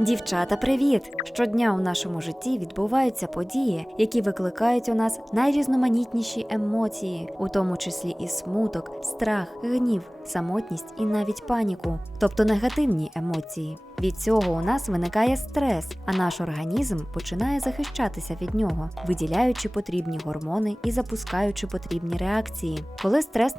Дівчата, привіт! Щодня у нашому житті відбуваються події, які викликають у нас найрізноманітніші емоції, у тому числі і смуток, страх, гнів, самотність і навіть паніку, тобто негативні емоції. Від цього у нас виникає стрес, а наш організм починає захищатися від нього, виділяючи потрібні гормони і запускаючи потрібні реакції. Коли стрес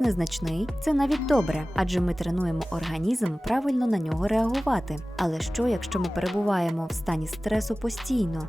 незначний, це навіть добре, адже ми тренуємо організм правильно на нього реагувати. Але що, якщо ми перебуваємо в стані стресу постійно?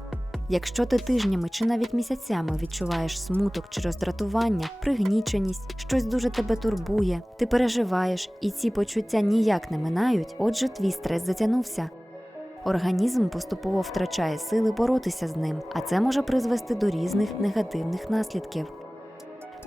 Якщо ти тижнями чи навіть місяцями відчуваєш смуток чи роздратування, пригніченість, щось дуже тебе турбує, ти переживаєш, і ці почуття ніяк не минають, отже, твій стрес затягнувся. Організм поступово втрачає сили боротися з ним, а це може призвести до різних негативних наслідків.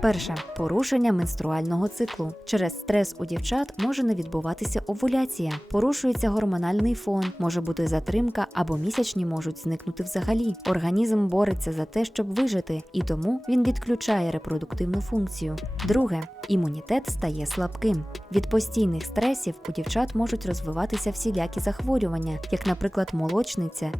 Перше порушення менструального циклу. Через стрес у дівчат може не відбуватися овуляція, порушується гормональний фон, може бути затримка або місячні можуть зникнути взагалі. Організм бореться за те, щоб вижити, і тому він відключає репродуктивну функцію. Друге імунітет стає слабким. Від постійних стресів у дівчат можуть розвиватися всілякі захворювання, як, наприклад, молочниця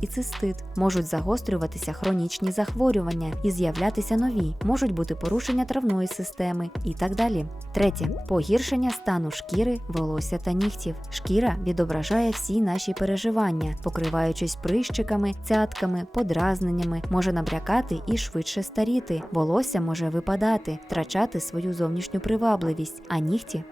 і цистит, можуть загострюватися хронічні захворювання і з'являтися нові, можуть бути порушення травної системи і так далі. Третє погіршення стану шкіри, волосся та нігтів. Шкіра відображає всі наші переживання, покриваючись прищиками, цятками, подразненнями, може набрякати і швидше старіти. Волосся може випадати, втрачати свою зовнішню привабливість, а нігті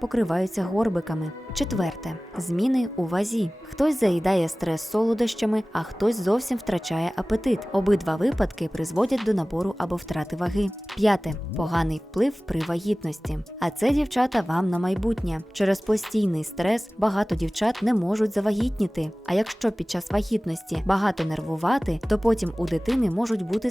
покриваються горбиками. Четверте зміни у вазі. Хтось заїдає стрес солодощами, а хтось зовсім втрачає апетит. Обидва випадки призводять до набору або втрати ваги. П'яте поганий вплив при вагітності. А це дівчата вам на майбутнє. Через постійний стрес багато дівчат не можуть завагітніти. А якщо під час вагітності багато нервувати, то потім у дитини можуть бути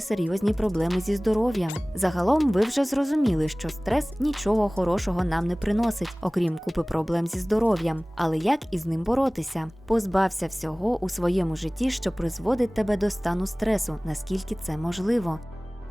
серйозні проблеми зі здоров'ям. Загалом ви вже зрозуміли, що стрес нічого хорошого нам не приносить, окрім купи проблем зі здоров'ям. Але як із ним боротися? Позбався всього у своєму житті, що призводить тебе до стану стресу, наскільки це можливо.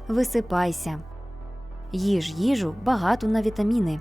Висипайся. Їж їжу багату на вітаміни.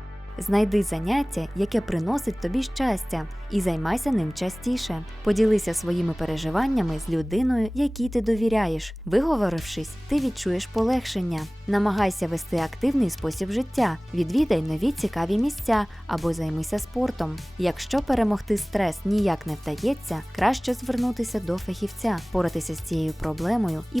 Знайди заняття, яке приносить тобі щастя, і займайся ним частіше. Поділися своїми переживаннями з людиною, якій ти довіряєш. Виговорившись, ти відчуєш полегшення. Намагайся вести активний спосіб життя, відвідай нові цікаві місця або займися спортом. Якщо перемогти стрес ніяк не вдається, краще звернутися до фахівця, поратися з цією проблемою і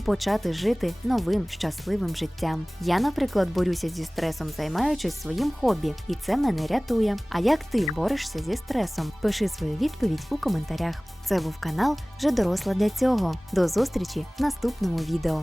почати жити новим щасливим життям. Я, наприклад, борюся зі стресом, займаючись своїм хобі, це мене рятує. А як ти борешся зі стресом? Пиши свою відповідь у коментарях. Це був канал вже доросла для цього. До зустрічі в наступному відео.